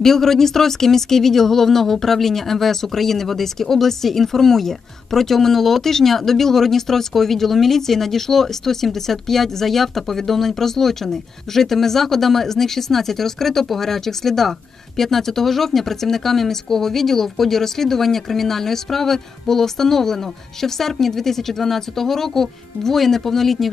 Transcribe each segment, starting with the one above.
Білгородністровський міський відділ головного управління МВС України в Одеській області інформує, протягом минулого тижня до Білгородністровського відділу міліції надійшло 175 заяв та повідомлень про злочини. Вжитими заходами з них 16 розкрито по гарячих слідах. 15 жовтня працівниками міського відділу в ході розслідування кримінальної справи було встановлено, що в серпні 2012 року двоє неповнолітніх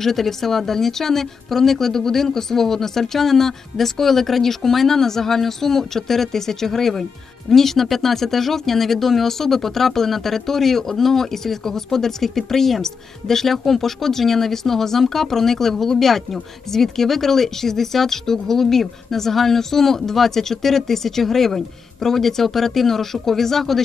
жителів села Дальнічани проникли до будинку свого односельчанина, де скоїли крадіжку майна на загальну суму 4 тисячі гривень. В ніч на 15 жовтня невідомі особи потрапили на територію одного із сільськогосподарських підприємств, де шляхом пошкодження навісного замка проникли в голубятню, звідки викрали 60 штук голубів на загальну суму 24 тисячі гривень. Проводяться оперативно-розшукові заходи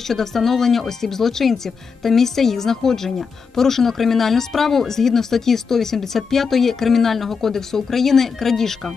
щодо встановлення осіб злочинців та місця їх знаходження. Порушено кримінальну справу згідно статті 185 Кримінального кодексу України крадіжка.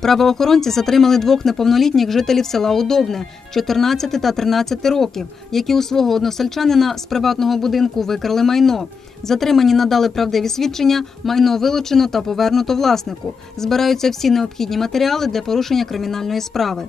Правоохоронці затримали двох неповнолітніх жителів села Удобне 14 та 13 років, які у свого односельчанина з приватного будинку викрали майно. Затримані надали правдиві свідчення, майно вилучено та повернуто власнику. Збираються всі необхідні матеріали для порушення кримінальної справи.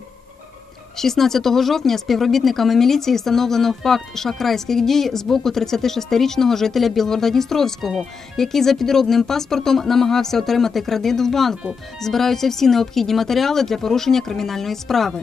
16 жовтня співробітниками міліції встановлено факт шахрайських дій з боку 36-річного жителя Білгорода-Дністровського, який за підробним паспортом намагався отримати кредит в банку. Збираються всі необхідні матеріали для порушення кримінальної справи.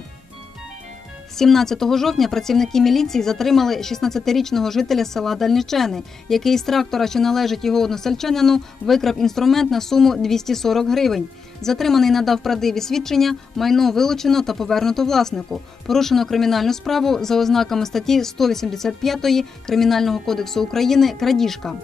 17 жовтня працівники міліції затримали 16-річного жителя села Дальничени, який з трактора, що належить його односельчанину, викрав інструмент на суму 240 гривень. Затриманий надав правдиві свідчення, майно вилучено та повернуто власнику. Порушено кримінальну справу за ознаками статті 185 Кримінального кодексу України крадіжка.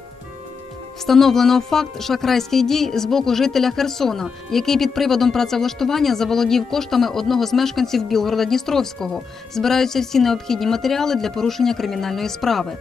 Встановлено факт шахрайських дій з боку жителя Херсона, який під приводом працевлаштування заволодів коштами одного з мешканців Білгорода Дністровського. Збираються всі необхідні матеріали для порушення кримінальної справи.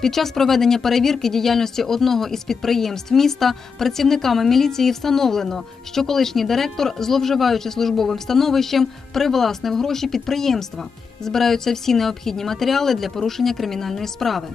Під час проведення перевірки діяльності одного із підприємств міста працівниками міліції встановлено, що колишній директор, зловживаючи службовим становищем, привласнив гроші підприємства. Збираються всі необхідні матеріали для порушення кримінальної справи.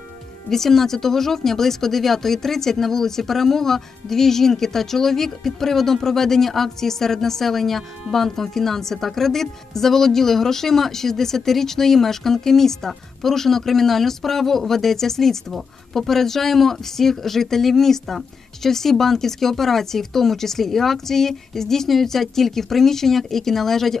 18 жовтня близько 9.30 на вулиці Перемога дві жінки та чоловік під приводом проведення акції серед населення банком фінанси та кредит заволоділи грошима 60-річної мешканки міста. Порушено кримінальну справу, ведеться слідство. Попереджаємо всіх жителів міста, що всі банківські операції, в тому числі і акції, здійснюються тільки в приміщеннях, які належать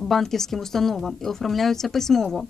банківським установам і оформляються письмово.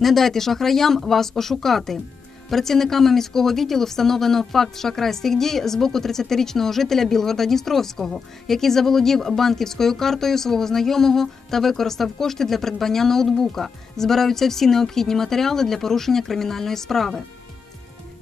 Не дайте шахраям вас ошукати. Працівниками міського відділу встановлено факт шахрайських дій з боку 30-річного жителя Білгорода Дністровського, який заволодів банківською картою свого знайомого та використав кошти для придбання ноутбука. Збираються всі необхідні матеріали для порушення кримінальної справи.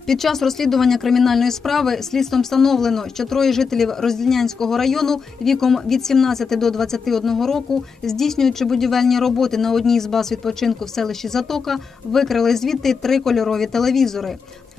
Під час розслідування кримінальної справи слідством встановлено, що троє жителів Роздільнянського району віком від 17 до 21 року, здійснюючи будівельні роботи на одній з баз відпочинку в селищі Затока, викрили звідти три кольорові телевізори.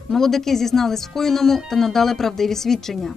Молодики зізнались скоєному та надали правдиві свідчення.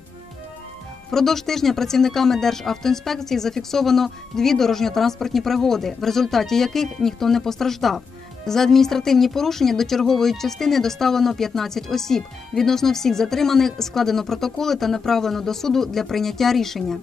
Впродовж тижня працівниками Державтоінспекції зафіксовано дві дорожньо-транспортні пригоди, в результаті яких ніхто не постраждав. За адміністративні порушення до чергової частини доставлено 15 осіб. Відносно всіх затриманих складено протоколи та направлено до суду для прийняття рішення.